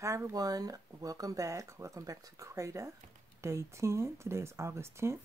Hi everyone, welcome back. Welcome back to Creda, day 10. Today is August 10th,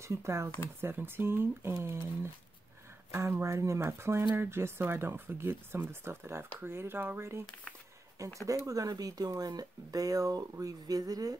2017, and I'm writing in my planner just so I don't forget some of the stuff that I've created already. And today we're going to be doing Bell Revisited,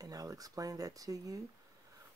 and I'll explain that to you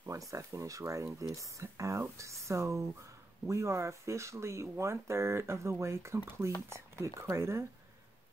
once I finish writing this out. So we are officially one third of the way complete with Creda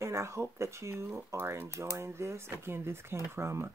and I hope that you are enjoying this. Again, this came from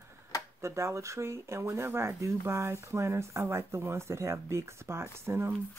the Dollar Tree. And whenever I do buy planners, I like the ones that have big spots in them.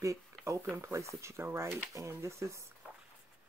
Big open place that you can write. And this is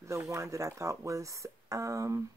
the one that I thought was um,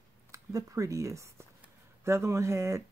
the prettiest. The other one had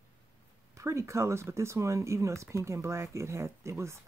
pretty colors, but this one, even though it's pink and black, it had it was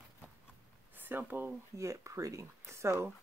simple yet pretty. So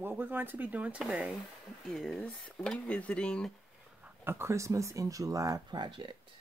what we're going to be doing today is revisiting a Christmas in July project.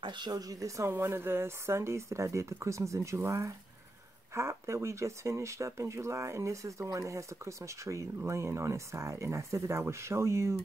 I showed you this on one of the Sundays that I did the Christmas in July hop that we just finished up in July and this is the one that has the Christmas tree laying on its side and I said that I would show you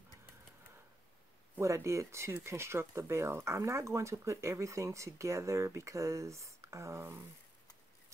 what I did to construct the bell. I'm not going to put everything together because um,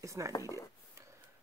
it's not needed.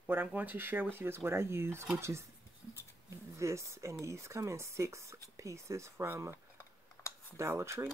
What I'm going to share with you is what I use, which is this, and these come in six pieces from Dollar Tree.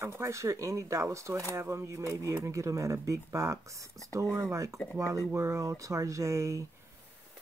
I'm quite sure any dollar store have them. You may be able to get them at a big box store like Wally World, Target,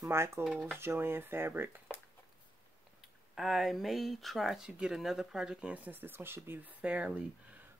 Michael's, Joann Fabric. I may try to get another project in since this one should be fairly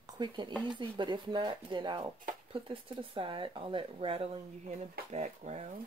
quick and easy, but if not, then I'll put this to the side. All that rattling you hear in the background.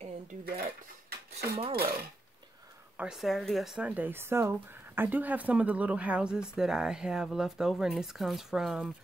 And do that tomorrow or Saturday or Sunday. So I do have some of the little houses that I have left over. And this comes from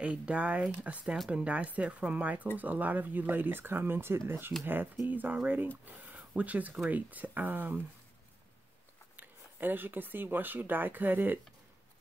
a die, a stamp and die set from Michaels. A lot of you ladies commented that you had these already, which is great. Um, and as you can see, once you die cut it,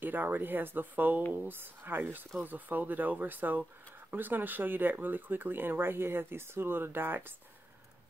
it already has the folds, how you're supposed to fold it over. So I'm just going to show you that really quickly. And right here it has these two little dots.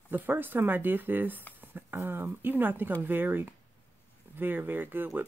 The first time I did this, um, even though I think I'm very, very, very good with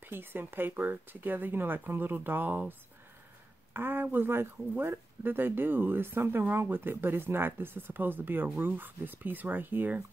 piece and paper together, you know, like from little dolls, I was like, what did they do? Is something wrong with it? But it's not. This is supposed to be a roof, this piece right here.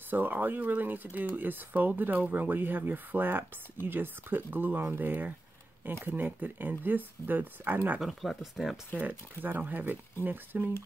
So all you really need to do is fold it over and where you have your flaps, you just put glue on there and connect it. And this, the, I'm not going to pull out the stamp set because I don't have it next to me.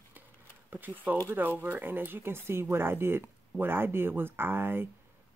But you fold it over and as you can see what I did, what I did was I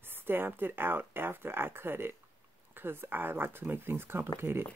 stamped it out after I cut it because I like to make things complicated.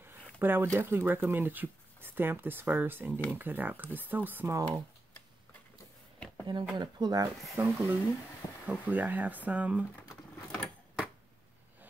But I would definitely recommend that you stamp this first and then cut it out because it's so small. And I'm going to pull out some glue. Hopefully I have some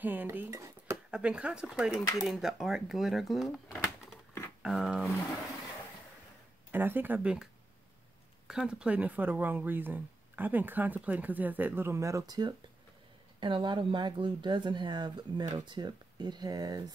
handy. I've been contemplating getting the art glitter glue. Um, and I think I've been contemplating it for the wrong reason. I've been contemplating because it has that little metal tip. And a lot of my glue doesn't have metal tip. It has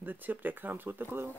the tip that comes with the glue.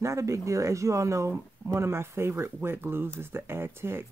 Not a big deal. As you all know, one of my favorite wet glues is the Aztec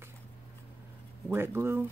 wet glue.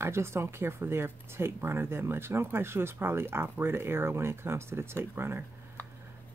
I just don't care for their tape runner that much. And I'm quite sure it's probably operator error when it comes to the tape runner.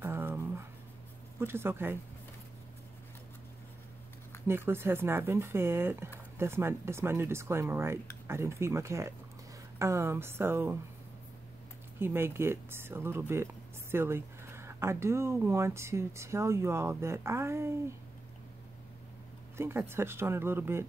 Um, which is okay. Nicholas has not been fed. That's my that's my new disclaimer, right? I didn't feed my cat. Um, so he may get a little bit silly. I do want to tell you all that I think I touched on it a little bit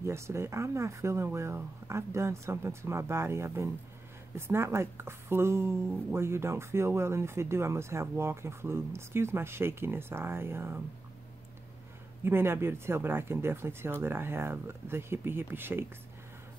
yesterday. I'm not feeling well. I've done something to my body. I've been, it's not like flu where you don't feel well, and if you do, I must have walking flu. Excuse my shakiness. I, um, you may not be able to tell, but I can definitely tell that I have the hippie hippie shakes.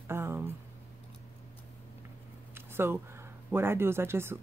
Um, so what I do is I just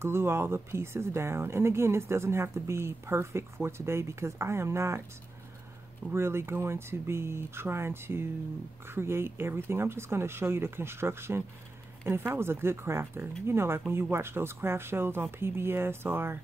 glue all the pieces down. And again, this doesn't have to be perfect for today because I am not really going to be trying to create everything. I'm just going to show you the construction. And if I was a good crafter, you know, like when you watch those craft shows on PBS or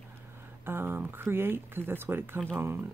um, Create, because that's what it comes on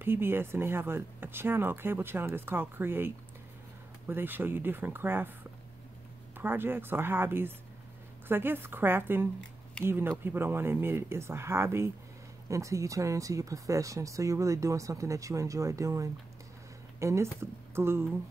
PBS, and they have a, a channel, a cable channel that's called Create, where they show you different craft projects or hobbies. Because I guess crafting, even though people don't want to admit it, is a hobby until you turn it into your profession. So you're really doing something that you enjoy doing. And this glue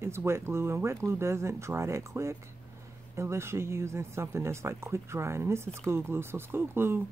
is wet glue. And wet glue doesn't dry that quick unless you're using something that's like quick drying. And this is school glue. So school glue,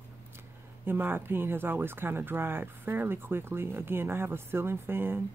in my opinion, has always kind of dried fairly quickly. Again, I have a ceiling fan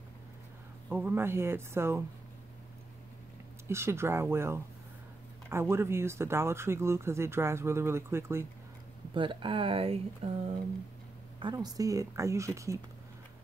over my head, so it should dry well. I would have used the Dollar Tree glue because it dries really, really quickly. But I, um, I don't see it. I usually keep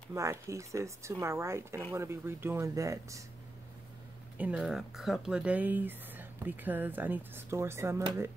my adhesives to my right, and I'm going to be redoing that in a couple of days because I need to store some of it.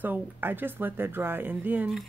So I just let that dry and then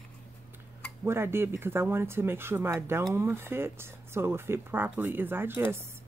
what I did because I wanted to make sure my dome fit so it would fit properly is I just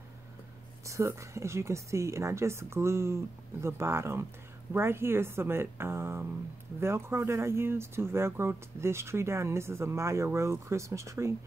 took as you can see and I just glued the bottom right here is some um, velcro that I used to velcro this tree down and this is a Maya Road Christmas tree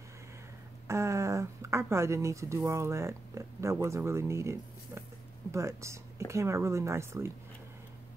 uh, I probably didn't need to do all that. that that wasn't really needed but it came out really nicely.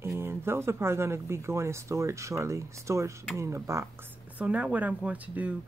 And those are probably going to be going in storage shortly. Storage meaning a box. So now what I'm going to do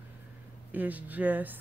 is just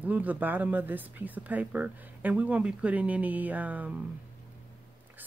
glue the bottom of this piece of paper. And we won't be putting any um,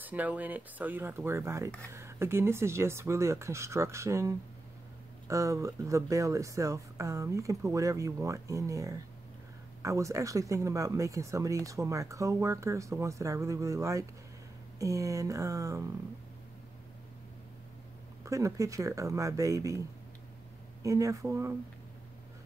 snow in it, so you don't have to worry about it. Again, this is just really a construction of the bell itself. Um, you can put whatever you want in there. I was actually thinking about making some of these for my co-workers, the ones that I really, really like, and um, putting a picture of my baby in there for them,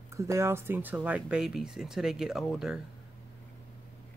because they all seem to like babies until they get older.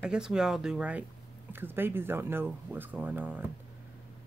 I guess we all do, right? Because babies don't know what's going on.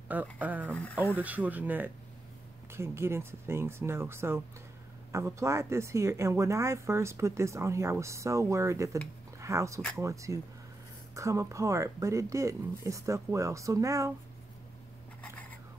Uh, um, older children that can get into things know. So I've applied this here and when I first put this on here I was so worried that the house was going to come apart but it didn't. It stuck well. So now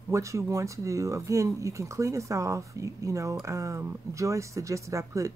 what you want to do again you can clean this off. You, you know um, Joyce suggested I put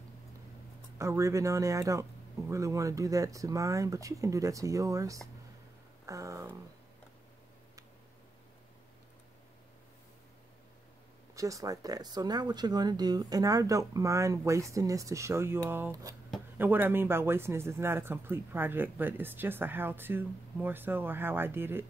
a ribbon on it. I don't really want to do that to mine but you can do that to yours um, just like that. So now what you're going to do, and I don't mind wasting this to show you all, and what I mean by wasting is not a complete project, but it's just a how-to more so, or how I did it,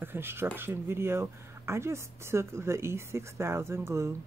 a construction video. I just took the E6000 glue.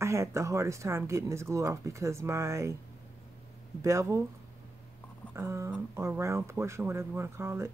I had the hardest time getting this glue off because my bevel, um, or round portion, whatever you want to call it,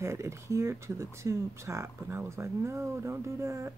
had adhered to the tube top. And I was like, no, don't do that.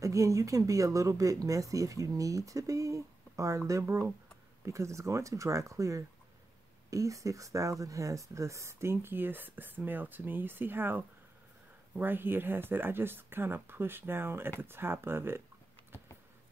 Again, you can be a little bit messy if you need to be, or liberal, because it's going to dry clear. E6000 has the stinkiest smell to me. You see how right here it has that? I just kind of push down at the top of it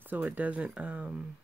so it doesn't um,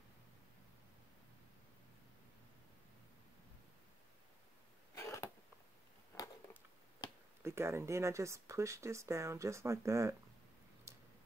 leak out. And then I just push this down just like that.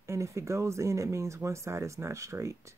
And if it goes in it means one side is not straight.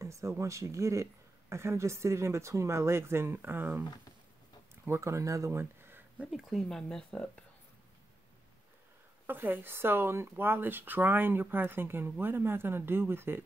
And so once you get it I kind of just sit it in between my legs and um, work on another one. Let me clean my mess up. Okay so while it's drying you're probably thinking what am I gonna do with it?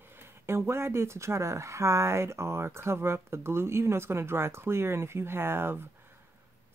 And what I did to try to hide or cover up the glue even though it's to dry clear and if you have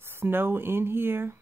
snow in here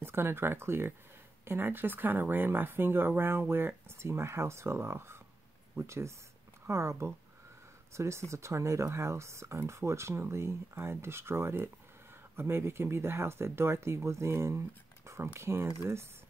it's going to dry clear and I just kind of ran my finger around where, see, my house fell off, which is horrible. So this is a tornado house. Unfortunately, I destroyed it. Or maybe it can be the house that Dorothy was in from Kansas.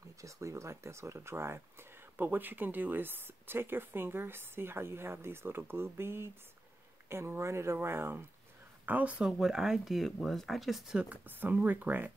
Let me just leave it like that so it'll dry. But what you can do is take your finger, see how you have these little glue beads, and run it around also what I did was I just took some rickrack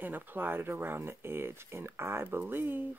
and applied it around the edge. And I believe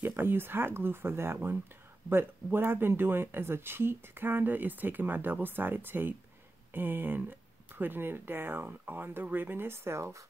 yep I used hot glue for that one. But what I've been doing as a cheat kinda is taking my double-sided tape and putting it down on the ribbon itself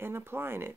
and applying it.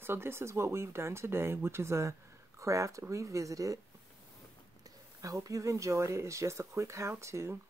So this is what we've done today which is a craft revisited I hope you've enjoyed it. It's just a quick how-to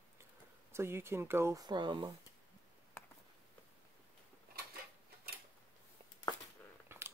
So you can go from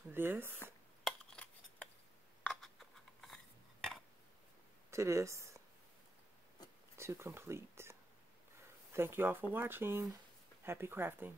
this to this to complete. Thank you all for watching. Happy crafting.